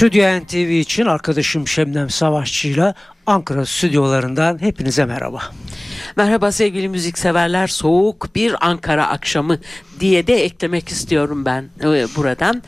Stüdyo NTV için arkadaşım Şebnem Savaşçı'yla Ankara stüdyolarından hepinize merhaba. Merhaba sevgili müzikseverler. Soğuk bir Ankara akşamı diye de eklemek istiyorum ben e, buradan.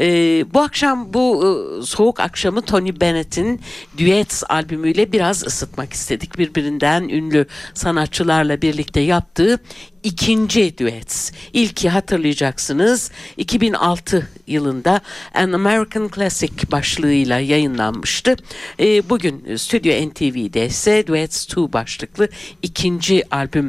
E, bu akşam bu e, soğuk akşamı Tony Bennett'in Duets albümüyle biraz ısıtmak istedik. Birbirinden ünlü sanatçılarla birlikte yaptığı ikinci Duets. İlki hatırlayacaksınız 2006 yılında An American Classic başlığıyla yayınlanmıştı. E, bugün Stüdyo NTV'de ise Duets 2 başlıklı ikinci albüm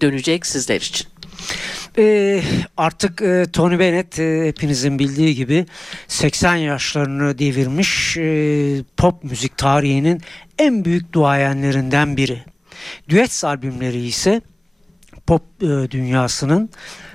dönecek sizler için. E, artık e, Tony Bennett e, hepinizin bildiği gibi 80 yaşlarını devirmiş e, pop müzik tarihinin en büyük duayenlerinden biri. Duets albümleri ise pop e, dünyasının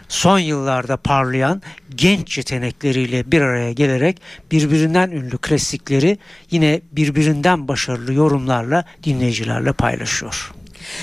son yıllarda parlayan genç yetenekleriyle bir araya gelerek birbirinden ünlü klasikleri yine birbirinden başarılı yorumlarla dinleyicilerle paylaşıyor.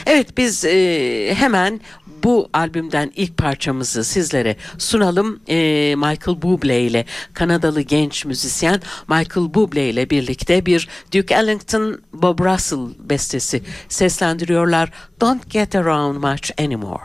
Evet biz e, hemen bu albümden ilk parçamızı sizlere sunalım. E, Michael Bublé ile Kanadalı genç müzisyen Michael Bublé ile birlikte bir Duke Ellington Bob Russell bestesi seslendiriyorlar. Don't Get Around Much Anymore.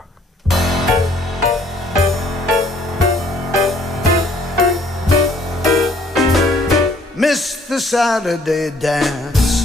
Missed the Saturday dance.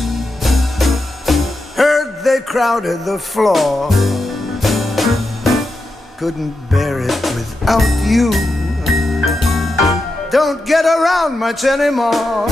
Heard they crowded the floor. Couldn't bear it without you. Don't get around much anymore.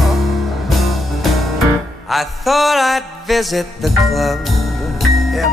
I thought I'd visit the club. Yeah,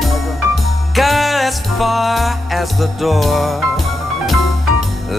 Got as far as the door.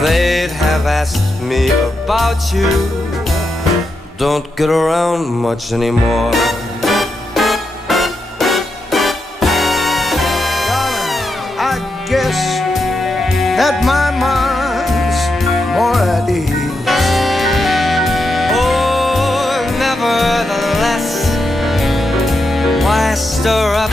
They'd have asked me about you. Don't get around much anymore.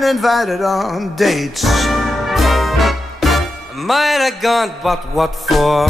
Been invited on dates. Might have gone, but what for?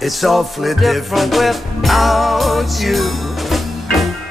It's awfully different without you.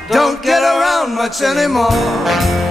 Don't get around much anymore.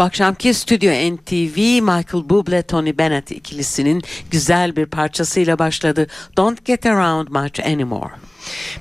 Bu akşamki Stüdyo NTV Michael Bublé Tony Bennett ikilisinin güzel bir parçasıyla başladı. Don't Get Around Much Anymore.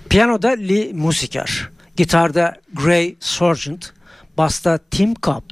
Piyanoda Lee Musiker, gitarda Gray Sargent, basta Tim Cobb,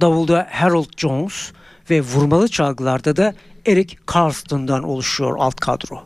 davulda Harold Jones ve vurmalı çalgılarda da Eric Carlston'dan oluşuyor alt kadro.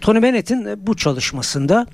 Tony Bennett'in bu çalışmasında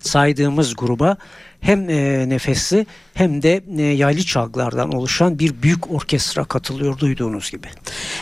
saydığımız gruba hem e, nefesli hem de e, yaylı çalgılardan oluşan bir büyük orkestra katılıyor duyduğunuz gibi.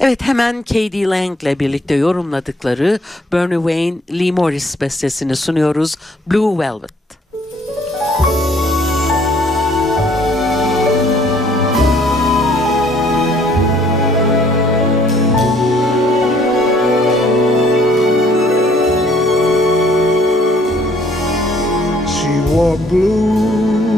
Evet hemen K.D. Lang ile birlikte yorumladıkları Bernie Wayne Lee Morris bestesini sunuyoruz. Blue Velvet.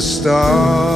The.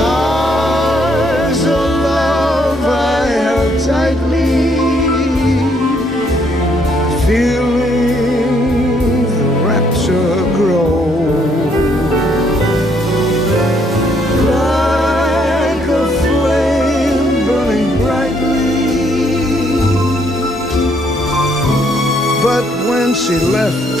She left,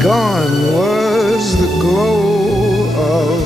gone was the glow of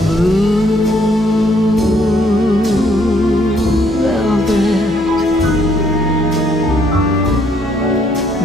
velvet.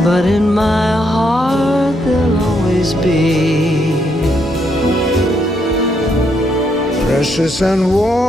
But in my heart there'll always be precious and warm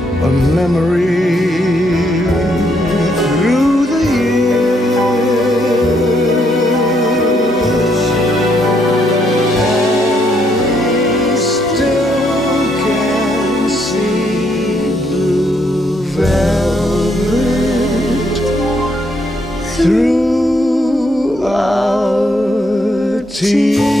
情。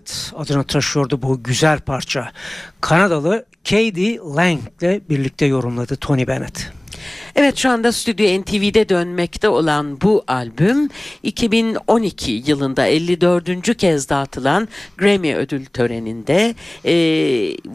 Velvet adını taşıyordu bu güzel parça. Kanadalı Katie Lang ile birlikte yorumladı Tony Bennett. Evet şu anda Stüdyo NTV'de dönmekte olan bu albüm 2012 yılında 54. kez dağıtılan Grammy ödül töreninde e,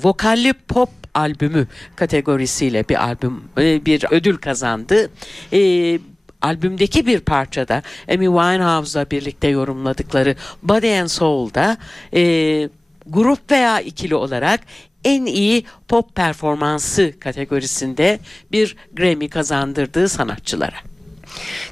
vokalli pop albümü kategorisiyle bir albüm e, bir ödül kazandı. E, albümdeki bir parçada Amy Winehouse'la birlikte yorumladıkları Body and Soul'da e, grup veya ikili olarak en iyi pop performansı kategorisinde bir Grammy kazandırdığı sanatçılara.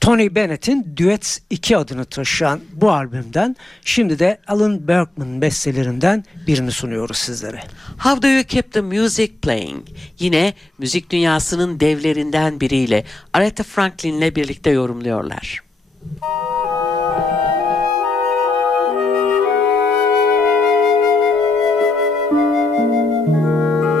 Tony Bennett'in Duets 2 adını taşıyan bu albümden şimdi de Alan Berkman bestelerinden birini sunuyoruz sizlere. How Do You Keep the Music Playing? Yine müzik dünyasının devlerinden biriyle Aretha Franklin'le birlikte yorumluyorlar. How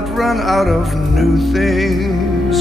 not run out of new things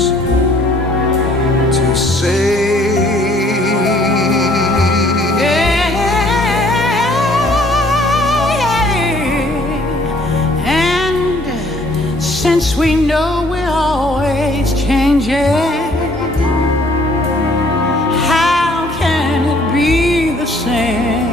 to say? And since we know we're always changing, how can it be the same?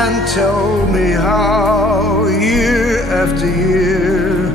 and tell me how after year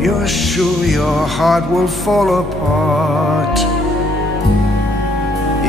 you're sure your heart will fall apart.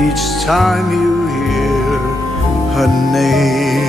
Each time you hear her name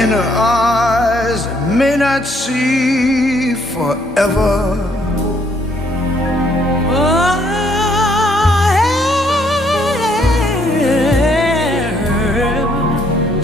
in her eyes may not see forever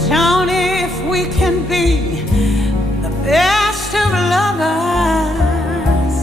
Tony, if we can be the best of lovers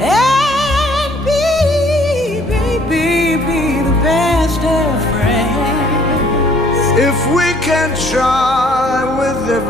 and be, be, be, the best of friends. If we can try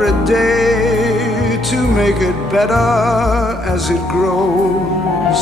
every day to make it better as it grows.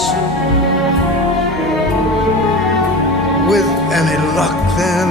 With any luck, then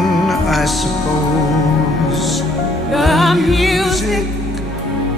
I suppose The music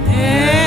ever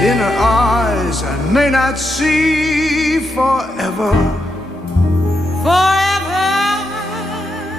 in her eyes, I may not see forever, forever.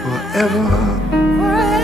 Forever. Forever.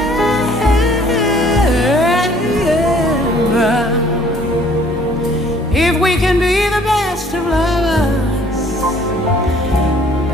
If we can be the best of lovers,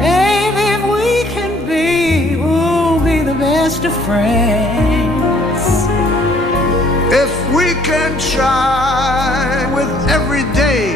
baby, if we can be, we'll be the best of friends. Can try with every day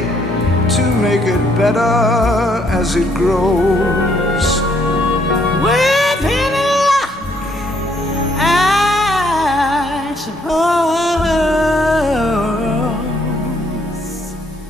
to make it better as it grows. With any luck, I suppose.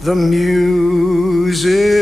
The music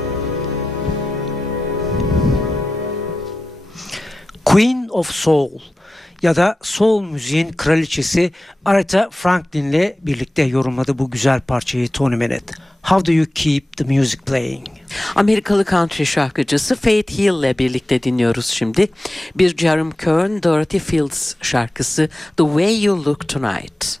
ya da soul müziğin kraliçesi Aretha Franklin'le birlikte yorumladı bu güzel parçayı Tony Bennett. How do you keep the music playing? Amerikalı country şarkıcısı Faith Hill ile birlikte dinliyoruz şimdi. Bir Jerome Kern, Dorothy Fields şarkısı The Way You Look Tonight.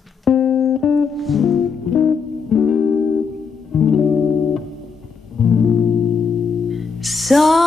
Someday,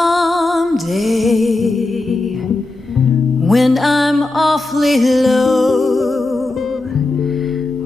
when I'm awfully low,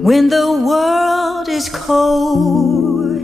when the world is cold,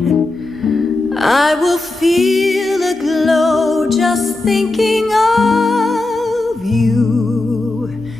I will feel a glow just thinking of you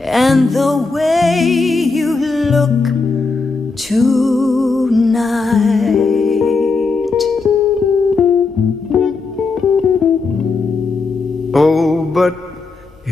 and the way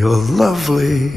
you're lovely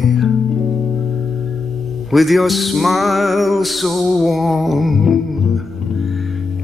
with your smile so warm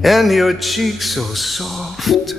and your cheeks so soft.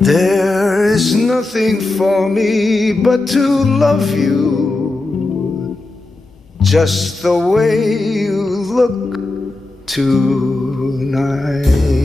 There is nothing for me but to love you just the way you look tonight.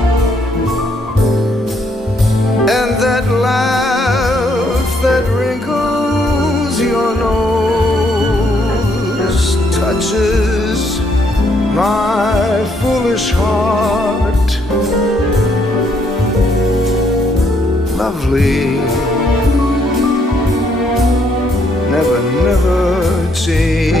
Never, never change.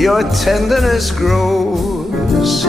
Your tenderness grows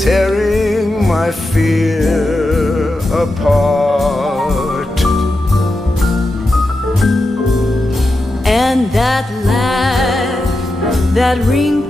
tearing my fear apart. And that laugh that wrinkles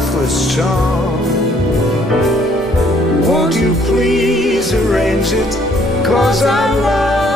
breathless charm. Won't you please arrange it? Cause I love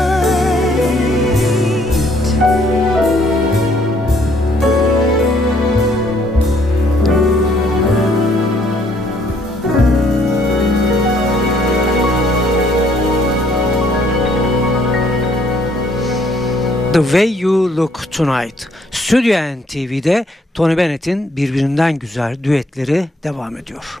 Way You Look Tonight. Stüdyo NTV'de Tony Bennett'in birbirinden güzel düetleri devam ediyor.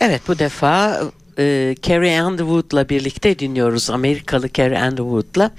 Evet bu defa e, Carrie Underwood'la birlikte dinliyoruz. Amerikalı Carrie Underwood'la.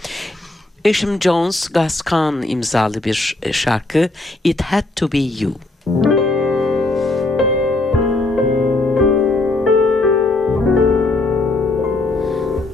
Isham Jones, Kahn imzalı bir e, şarkı. It Had To Be You.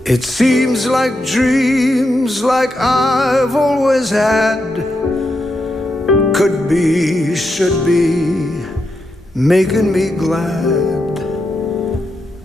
It seems like dreams like I've always had could be, should be, making me glad.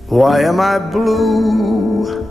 Why am I blue?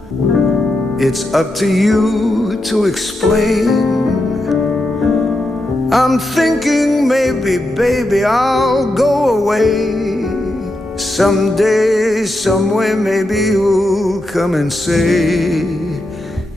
It's up to you to explain. I'm thinking maybe, baby, I'll go away Someday, someway, maybe you'll come and say,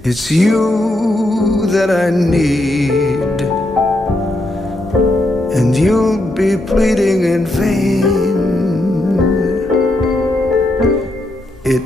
It's you that I need. And you'll be pleading in vain. It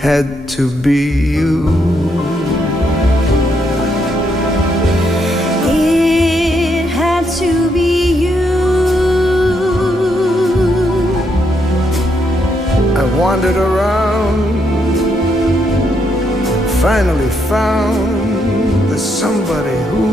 had to be you. Wandered around, finally found the somebody who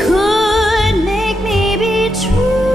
Could make me be true.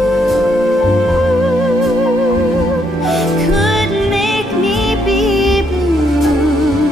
Could make me be blue.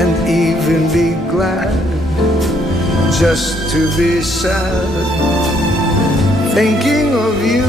and even be glad just to be sad thinking of you.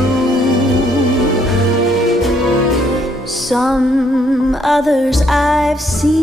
Some others I've seen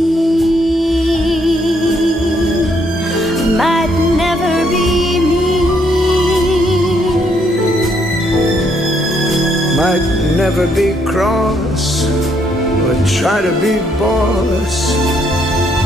might never be me. might never be cross or try to be boss.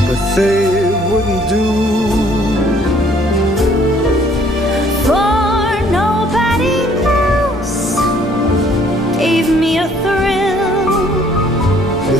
But they wouldn't do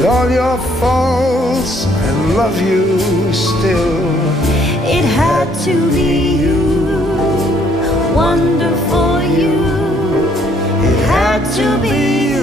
with all your faults. I love you still. It had to be you, wonderful you. it had to be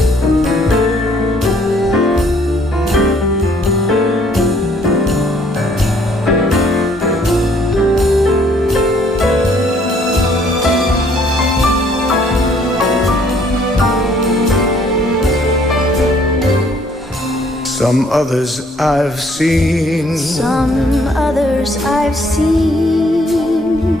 Some others I've seen Some others I've seen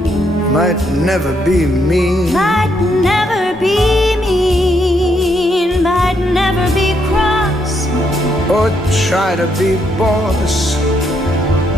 might never be me. might never be mean, might never be cross. or try to be boss,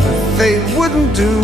but they wouldn't do.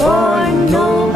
For nobody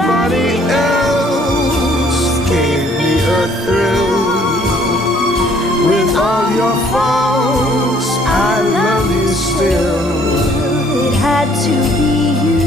all your faults, I love you still. It had to be you.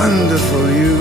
Wonderful you.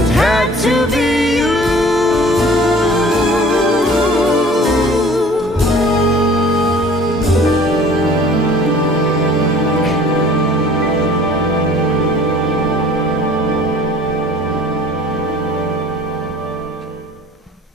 It had to be you.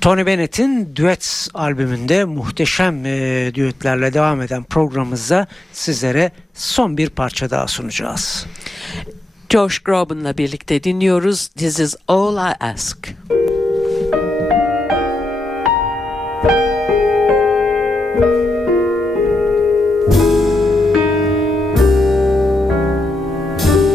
Tony Bennett'in Duets albümünde muhteşem e, düetlerle devam eden programımızda sizlere son bir parça daha sunacağız. Josh Groban'la birlikte dinliyoruz. This is all I ask.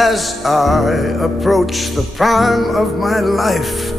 As I approach the prime of my life,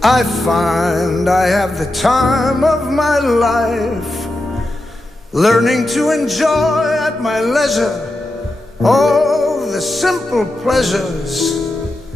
I find I have the time of my life, learning to enjoy at my leisure all the simple pleasures.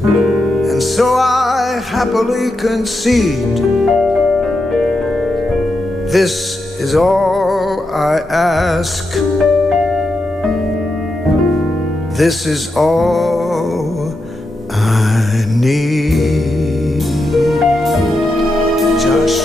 And so I happily concede this is all I ask. This is all I need. Josh.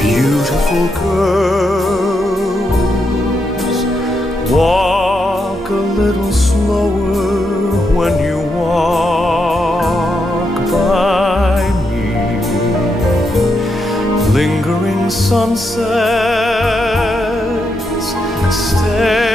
Beautiful girls, walk a little slower when you walk by me. Lingering sunsets, stay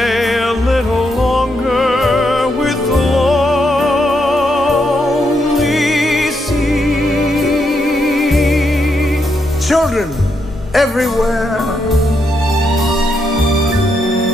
everywhere,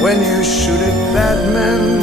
when you shoot at bad men,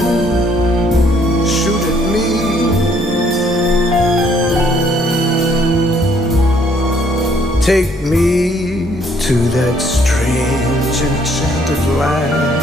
shoot at me. Take me to that strange enchanted land.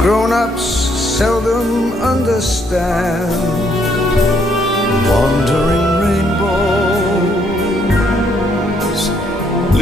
Grown-ups seldom understand wandering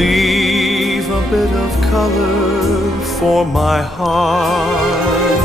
leave a bit of color for my heart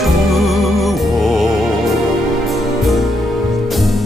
to hold.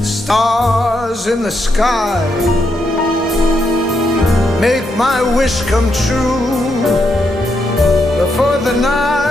Stars in the sky make my wish come true before the night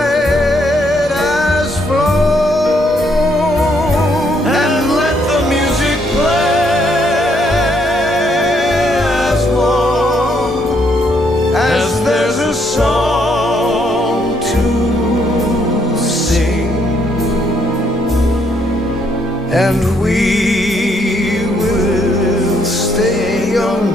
and we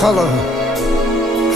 color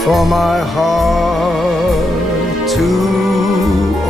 for my heart to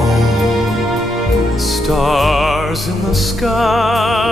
own. Stars in the sky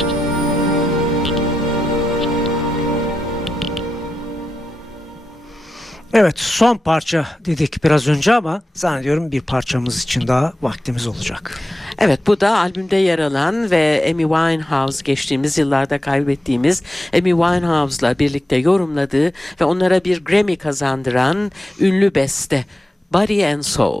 son parça dedik biraz önce ama zannediyorum bir parçamız için daha vaktimiz olacak. Evet bu da albümde yer alan ve Amy Winehouse geçtiğimiz yıllarda kaybettiğimiz Amy Winehouse'la birlikte yorumladığı ve onlara bir Grammy kazandıran ünlü beste Body and Soul.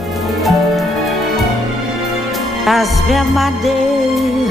I spend my days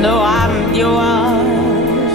know I'm yours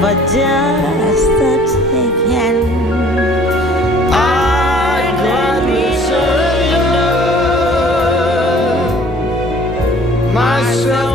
for just the taking. Myself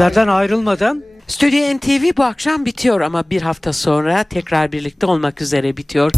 Sizlerden ayrılmadan Stüdyo NTV bu akşam bitiyor ama bir hafta sonra tekrar birlikte olmak üzere bitiyor.